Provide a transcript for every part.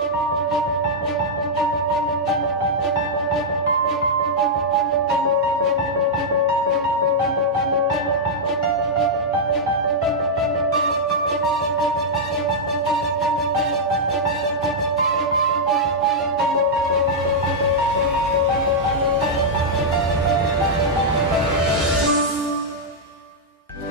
Música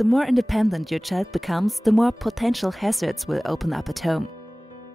The more independent your child becomes, the more potential hazards will open up at home.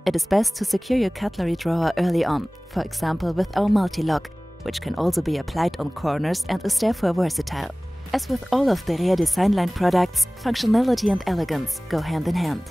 It is best to secure your cutlery drawer early on, for example with our multi-lock, which can also be applied on corners and is therefore versatile. As with all of the reer Designline products, functionality and elegance go hand in hand.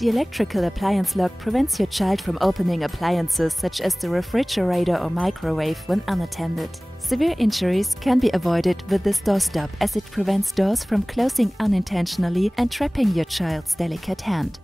The electrical appliance lock prevents your child from opening appliances such as the refrigerator or microwave when unattended. Severe injuries can be avoided with this door stop as it prevents doors from closing unintentionally and trapping your child's delicate hand.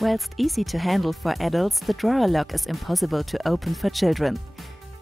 Whilst easy to handle for adults, the drawer lock is impossible to open for children.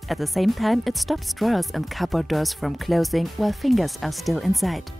At the same time, it stops drawers and cupboard doors from closing while fingers are still inside.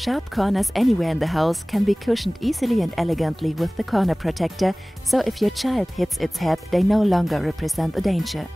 Sharp corners anywhere in the house can be cushioned easily and elegantly with the corner protector, so if your child hits its head, they no longer represent a danger.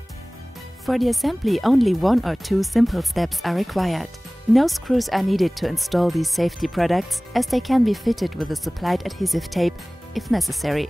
For the assembly, only one or two simple steps are required. No screws are needed to install these safety products, as they can be fitted with a supplied adhesive tape if necessary.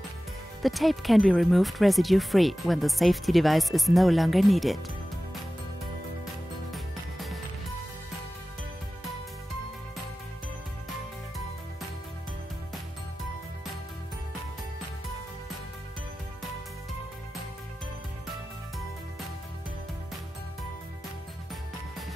The tape can be removed residue-free when the safety device is no longer needed.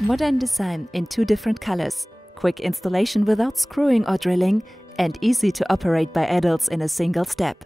Modern design in two different colors, quick installation without screwing or drilling, and easy to operate by adults in a single step.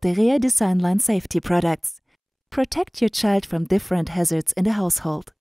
The reer Designline safety products. Protect your child from different hazards in the household.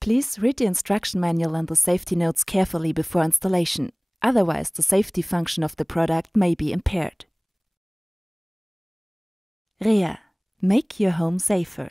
Please read the instruction manual and the safety notes carefully before installation, otherwise the safety function of the product may be impaired. reer. Make your home safer.